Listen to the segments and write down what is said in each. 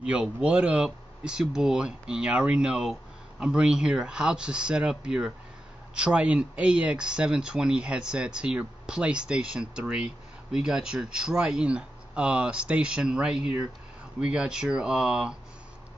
Yo, what up? It's your boy, and you all already know I'm bringing here how to set up your Tritton AX720 headset to your PlayStation 3. We got your Tritton uh, station right here. We got your uh,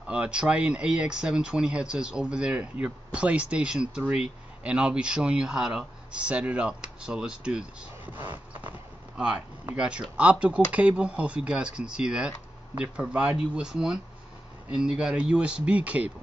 uh, Tritton AX720 headsets over there, your PlayStation 3, and I'll be showing you how to set it up. So let's do this. Alright, you got your optical cable. Hope you guys can see that they provide you with one and you got a USB cable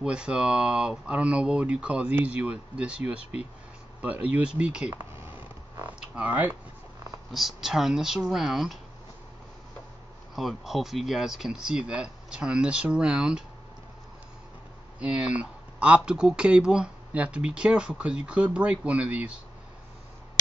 with uh I don't know what would you call these this USB but a USB cable. Alright let's turn this around. Hope, hopefully you guys can see that. Turn this around. And optical cable you have to be careful because you could break one of these.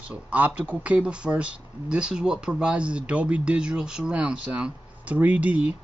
So optical cable first. This is what provides the Dolby Digital surround sound 3D.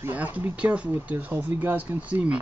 So you have to be careful with this. Hopefully you guys can see me.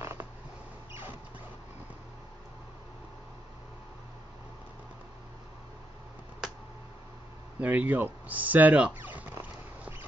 There you go. Set up.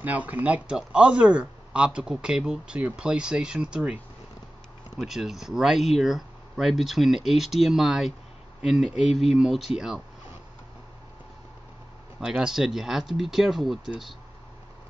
Now connect the other optical cable to your PlayStation 3. Which is right here. Right between the HDMI and the AV multi-out. Like I said, you have to be careful with this.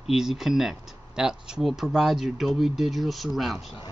Easy Connect. That's what provides your Dolby Digital surround sound.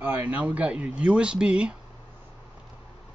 Alright, now we got your USB.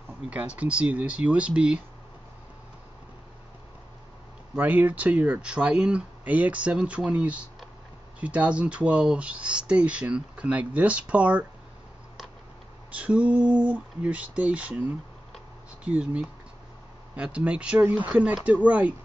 Hope you guys can see this. USB. Right here to your Tritton AX720's 2012 station. Connect this part to your station. Excuse me. You have to make sure you connect it right.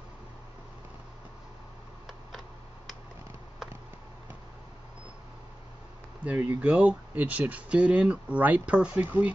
There you go. It should fit in right perfectly.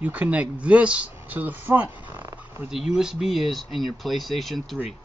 You connect this to the front where the USB is and your PlayStation 3.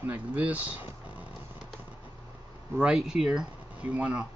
Connect this right here if you want to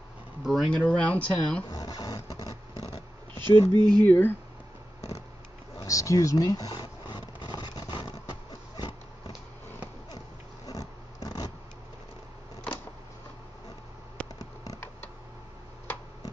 bring it around town. Should be here. Excuse me.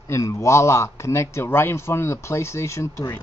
And voila connected right in front of the PlayStation 3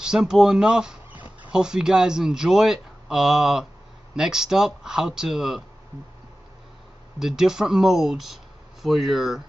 simple enough. Hope you guys enjoy it. Uh, next up how to the different modes for your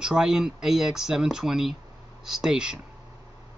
Tritton AX720 station.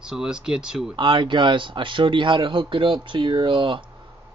So let's get to it. Alright guys I showed you how to hook it up to your uh,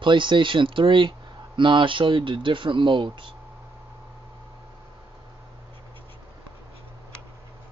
PlayStation 3 now I'll show you the different modes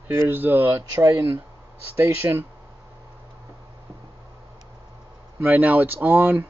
Here's the Tritton station. Right now it's on,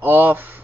off,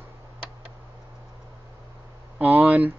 on,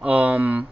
um,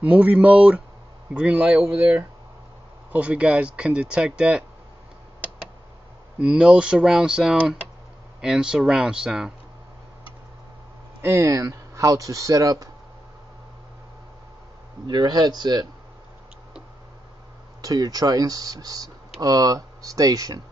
movie mode, green light over there. Hopefully guys can detect that. No surround sound and surround sound. And how to set up your headset to your Tritton uh, station.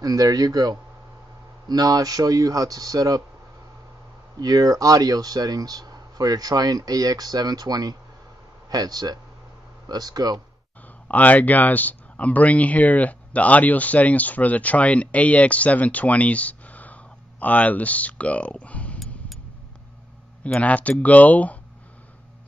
And there you go. Now I'll show you how to set up your audio settings for your Tritton AX720 headset. Let's go. Alright guys, I'm bringing here the audio settings for the Tritton AX720s. Alright, let's go. You're going to have to go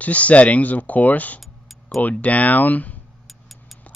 to settings, of course. Go down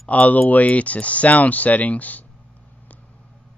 all the way to sound settings,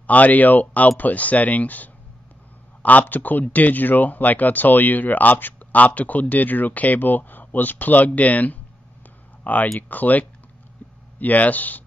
audio output settings, optical digital, like I told you, your op optical digital cable was plugged in. Alright, you click yes,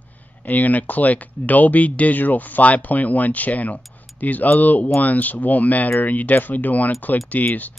and you're to click Dolby Digital 5.1 channel. These other ones won't matter, and you definitely don't want to click these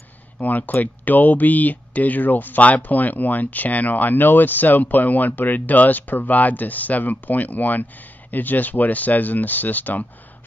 want to click Dolby Digital 5.1 channel. I know it's 7.1, but it does provide the 7.1. It's just what it says in the system.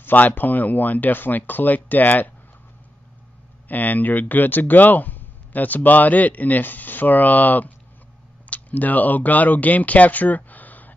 5.1. Definitely click that, and you're good to go. That's about it. And if for uh, the Elgato game capture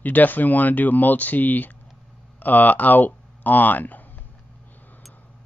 you definitely want to do a multi uh, out on.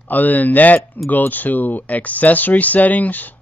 Other than that, go to accessory settings.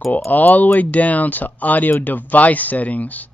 Go all the way down to audio device settings.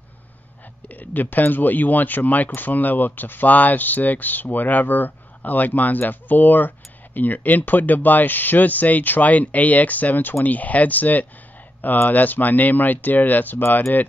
It depends what you want your microphone level up to 5, 6, whatever. I like mine's at 4. And your input device should say Tritton AX720 headset. Uh, that's my name right there. That's about it.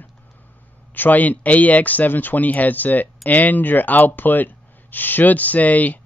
Try an AX720 headset. And your output should say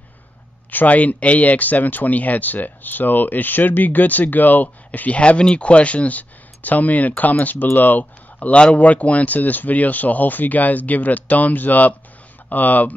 Tritton AX720 headset. So it should be good to go. If you have any questions, tell me in the comments below. A lot of work went into this video, so hopefully you guys give it a thumbs up. Uh,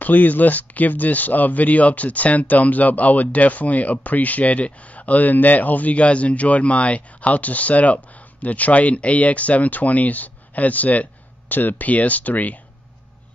please let's give this uh, video up to 10 thumbs up. I would definitely appreciate it. Other than that, hopefully you guys enjoyed my how to set up the Tritton AX720's headset to the PS3.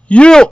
You!